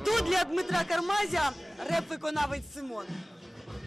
Хто для Дмитра Кармазя реп-виконавець Симон?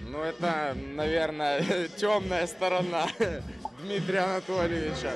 Ну, это, наверное, темная сторона Дмитрия Анатольевича.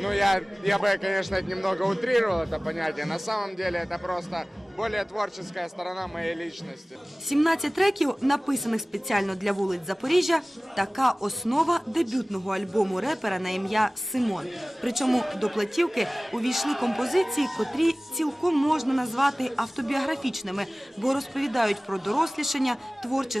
Ну, я, я бы, конечно, немного утрировал это понятие. На самом деле, это просто более творческая сторона моей личности. 17 треків, написаних спеціально для вулиць Запоріжжя, така основа дебютного альбому репера на ім'я Симон. Причому до платівки увійшли композиції, котрі цілком можна назвати автобіографічними, бо розповідають про дорослішання, творче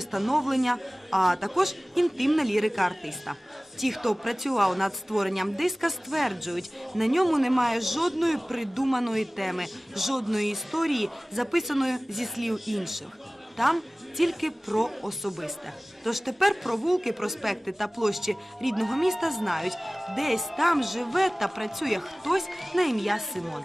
становлення, а також інтимна лірика артиста. Ті, хто працював над створенням диска, стверджують, на ньому немає жодної придуманої теми, жодної історії, записаної зі слів інших. Там тільки про особисте. Тож тепер провулки, проспекти та площі рідного міста знають, десь там живе та працює хтось на ім'я Симон.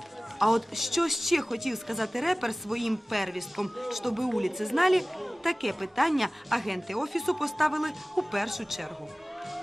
А от що ще хотів сказати репер своїм первістком, щоби уліці знали, таке питання агенти офісу поставили у першу чергу.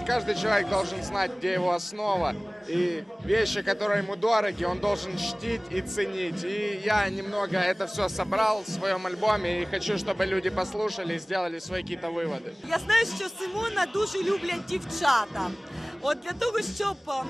Каждый человек должен знать, где его основа, и вещи, которые ему дороги, он должен чтить и ценить. И я немного это все собрал в своем альбоме, и хочу, чтобы люди послушали и сделали свои какие-то выводы. Я знаю, що Симона дуже люблять дівчата. От для того, щоб ем,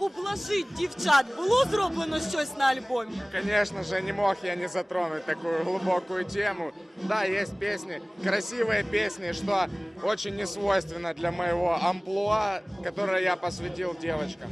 ублажити дівчат, було зроблено щось на альбомі. Конечно же, не мог я не затронуть такую глубокую тему. Да, есть песни, красивые песни, что очень не свойственно для моего амплуа, которое я посвятил девочкам.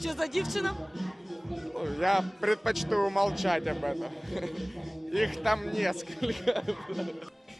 Що за дівчина? Ну, Я предпочту умолчать об этом. Их там несколько.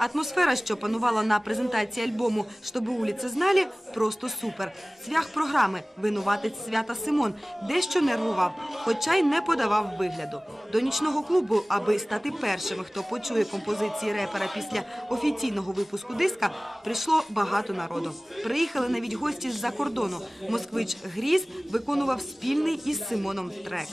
Атмосфера, що панувала на презентації альбому «Щоб улиці знали», просто супер. Цвях програми «Винуватець свята Симон» дещо нервував, хоча й не подавав вигляду. До нічного клубу, аби стати першими, хто почує композиції репера після офіційного випуску диска, прийшло багато народу. Приїхали навіть гості з-за кордону. Москвич Гріз виконував спільний із Симоном трек.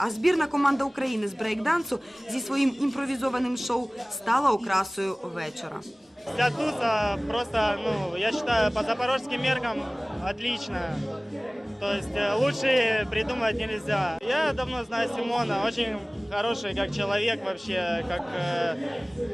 А збірна команда України з брейкдансу зі своїм імпровізованим шоу стала окрасою вечора. Вся туса просто, ну, я считаю, по запорожским меркам отличная. То есть э, лучше придумать нельзя. Я давно знаю Симона, очень хороший как человек вообще, как, э,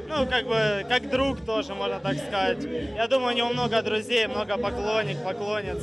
ну, как бы, как друг тоже, можно так сказать. Я думаю, у него много друзей, много поклонник, поклонниц.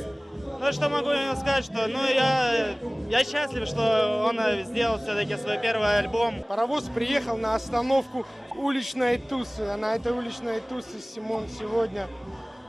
Ну, что могу сказать, что, ну, я, я счастлив, что он э, сделал все-таки свой первый альбом. Паровоз приехал на остановку уличной тусы. А на этой уличной тусы Симон сегодня.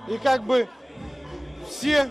И как бы все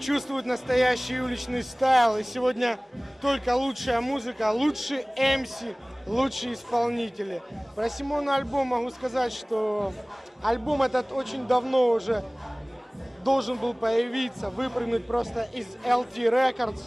чувствуют настоящий уличный стайл. И сегодня только лучшая музыка, лучшие МС, лучшие исполнители. Про Симона альбом могу сказать, что альбом этот очень давно уже должен был появиться, выпрыгнуть просто из LT Records.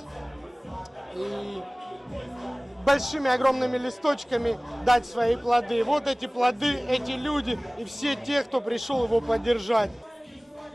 И большими огромными листочками дать свои плоды. Вот эти плоды, эти люди и все те, кто пришел его поддержать.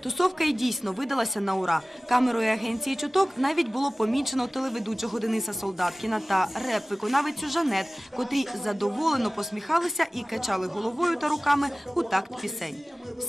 Тусовка і дійсно видалася на ура. Камерою агенції чуток навіть було помічено телеведучого Дениса Солдаткіна та реп-виконавицю Жанет, котрі задоволено посміхалися і качали головою та руками у такт пісень.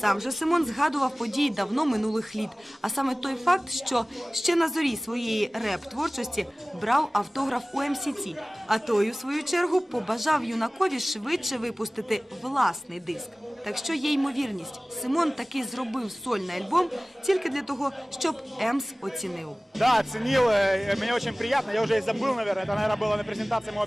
Сам же Симон згадував події давно минулих літ, а саме той факт, що ще на зорі своєї реп-творчості брав автограф у МСЦ, а той, у свою чергу, побажав юнакові швидше випустити власний диск. Так що є ймовірність, Симон таки зробив сольний альбом тільки для того, щоб Емс оцінив. Да, оценил. э, Мне очень приятно. Я уже и забыл, наверное. Это, наверное, было на презентации моего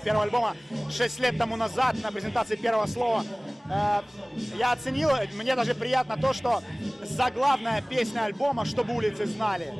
первого альбома 6 лет тому назад, на презентации первого слова. Э, Я оценил. Мне даже приятно то, что заглавная песня альбома «Чтобы улицы знали».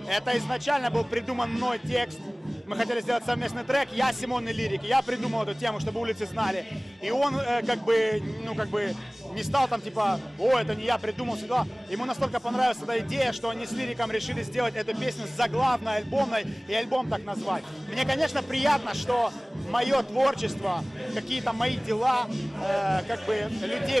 Это изначально был придуман мной текст. Мы хотели сделать совместный трек. Я Симон и лирик. Я придумал эту тему, чтобы улицы знали. И он э, как бы, ну как бы не стал там типа, о, это не я придумал сюда. Ему настолько понравилась эта идея, что они с лириком решили сделать эту песню заглавной, альбомной и альбом так назвать. Мне, конечно, приятно, что мое творчество, какие-то мои дела, э, как бы людей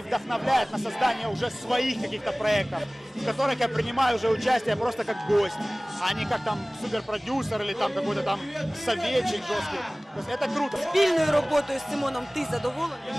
вдохновляет на создание уже своих каких-то проектов, в которых я принимаю уже участие просто как гость, а не как там суперпродюсер или там какой-то там советчик жесткий. То есть это круто. Спільною роботою з Симоном ти задоволений?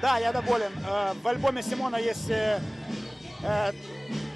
Да, я доволен. Э, В альбоме Симона есть э, э,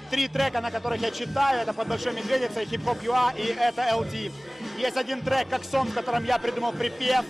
три трека, на которых я читаю. Это «Под большой медведицей», «Хип-хоп ЮА» и это «LT». Есть один трек, как сон, в котором я придумал припев.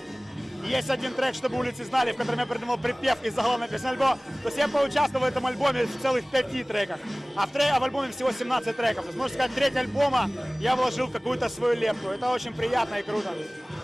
есть один трек, чтобы улицы знали, в котором я придумал припев и заглавная песня альбома. То есть я поучаствовал в этом альбоме в целых пяти треках. А в, тре- а в альбоме всего 17 треков. То есть, можно сказать, треть альбома я вложил в какую-то свою лепту. Это очень приятно и круто.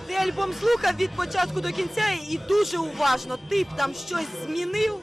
Ти альбом слухав від початку до кінця і дуже уважно. Ти б там щось змінив?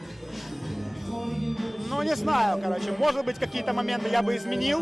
Ну, не знаю, короче. Может быть, какие-то моменты я бы изменил,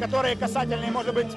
которые касательные, может быть,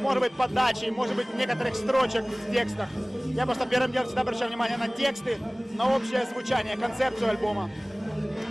может быть, подачи, может быть, некоторых строчек в текстах. Я просто первым делом всегда обращаю внимание на тексты, на общее звучание, концепцию альбома.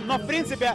Но, в принципе,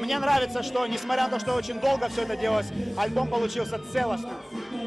мне нравится, что, несмотря на то, что очень долго все это делалось, альбом получился целостным.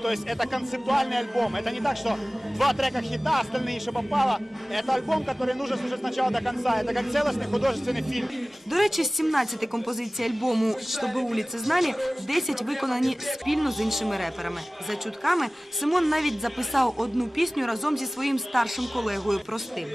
То есть это концептуальный альбом. Это не так, что два трека хита, остальные еще попало. Это альбом, который нужно слушать с начала до конца. Это как целостный художественный фильм. До речі, з 17 композицій альбому «Щоби улиці знали» 10 виконані спільно з іншими реперами. За чутками, Симон навіть записав одну пісню разом зі своїм старшим колегою Простим.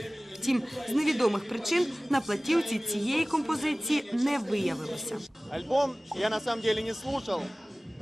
Втім, з невідомих причин на платівці цієї композиції не виявилося. Альбом я на самом деле не слушал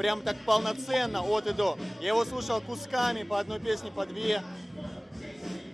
прям так полноценно от и до. Я его слушал кусками, по одной песне, по две.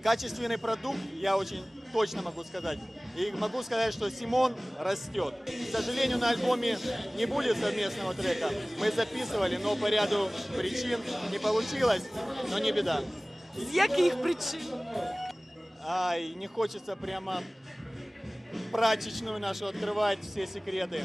Качественный продукт, я очень точно могу сказать. И могу сказать, что Симон растет. К сожалению, на альбоме не будет совместного трека. Мы записывали, но по ряду причин не получилось, но не беда. З яких причин? Ай, не хочется прямо прачечную нашу открывать все секреты.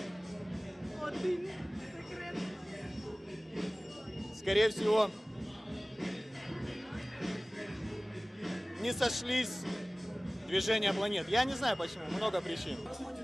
Скорее всего, не сошлись движения планет. Я не знаю почему, много причин.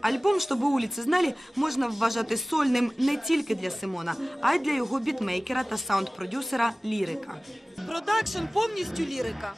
Альбом «Щоби улиці знали» можна вважати сольним не тільки для Симона, а й для його бітмейкера та саунд-продюсера Лірика. Продакшн повністю лірика.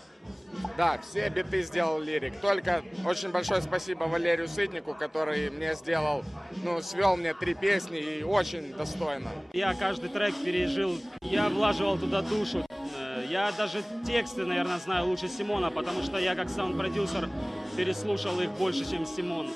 Да, все биты сделал лирик. Только очень большое спасибо Валерию Сытнику, который мне сделал, ну, свел мне три песни и очень достойно. Я каждый трек пережил, я влаживал туда душу. Э, Я даже тексты, наверное, знаю лучше Симона, потому что я как саунд-продюсер переслушал их больше, чем Симон.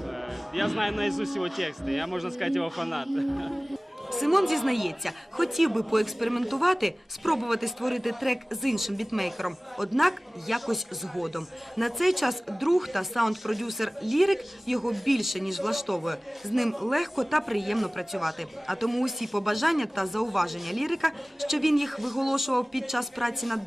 Э, Я знаю наизусть его тексты, я, можно сказать, его фанат. Симон зізнається, хотів би поекспериментувати, спробувати створити трек з іншим бітмейкером, однак якось згодом. На цей час друг та саунд-продюсер Лірик його більше ніж влаштовує. З ним легко та приємно працювати. А тому усі побажання та зауваження Лірика, що він їх виголошував під час праці над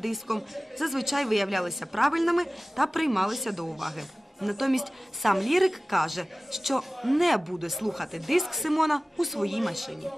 диском, зазвичай виявлялися правильними та приймалися до уваги. Натомість сам Лірик каже, що не буде слухати диск Симона у своїй машині.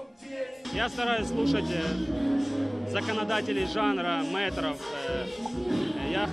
Я стараюсь слушать э, законодателей жанра, метров. Э, Я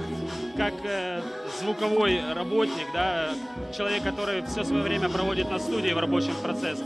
как э, звуковой работник, да, человек, который все свое время проводит на студии в рабочий процесс,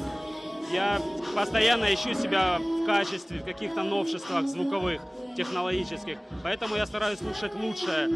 я постоянно ищу себя в качестве, в каких-то новшествах звуковых, технологических. Поэтому я стараюсь слушать лучшее.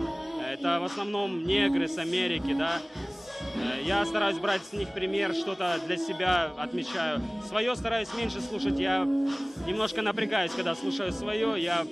это в основном негры с Америки, да. Э, Я стараюсь брать с них пример, что-то для себя отмечаю. Свое стараюсь меньше слушать. Я немножко напрягаюсь, когда слушаю свое. Я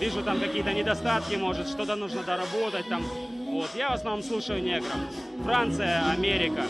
вижу там какие-то недостатки, может, что-то нужно доработать там. Вот. Я в основном слушаю негров. Франция, Америка.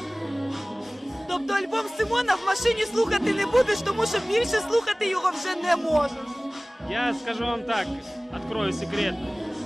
Тобто альбом Симона в машині слухати не будеш, тому що більше слухати його вже не можеш. Я скажу вам так, открою секрет.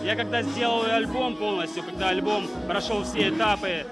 Я когда сделал альбом полностью, когда альбом прошел все этапы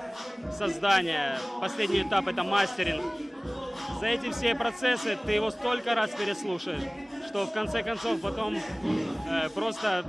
создания, последний этап это мастеринг, за эти все процессы ты его столько раз переслушаешь, что в конце концов потом э, просто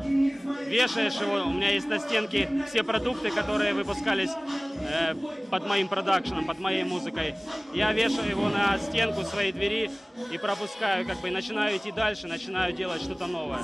вешаешь его. У меня есть на стенке все продукты, которые выпускались э, под моим продакшеном, под моей музыкой. Я вешаю его на стенку своей двери и пропускаю, как бы, и начинаю идти дальше, начинаю делать что-то новое.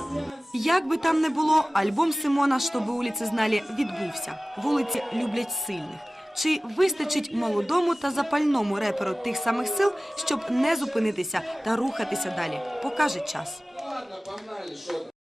Як би там не було, альбом Симона «Щоби улиці знали» відбувся. Вулиці люблять сильних. Чи вистачить молодому та запальному реперу тих самих сил, щоб не зупинитися та рухатися далі, покаже час.